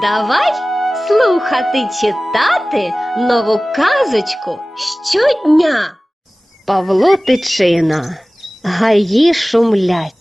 Давай слухати читати нову казочку щодня. Павло Тичина. Гаї шумлять.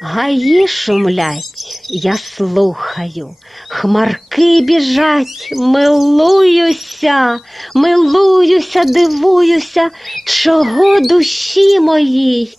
Гаї шумлять, я слухаю, хмарки біжать, милуюся, милуюся, дивуюся, чого душі моїй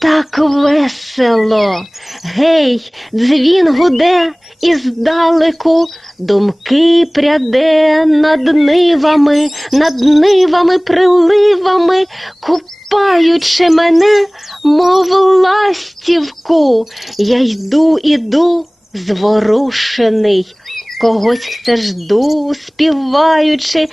так весело. Гей, дзвін гуде і здалеку думки пряде над нивами, над нивами, приливами, купаючи мене, мов ластівку, я йду, іду, зворушений. Когось все жду, співаючи,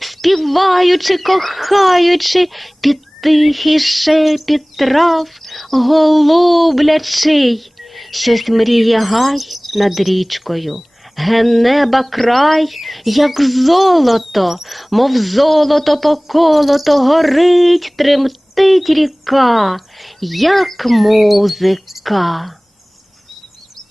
співаючи, кохаючи, під тихий шепіт трав, голублячий, щось мріє гай над річкою. Ген неба край, як золото, мов золото поколото, горить, тремтить ріка, як музика.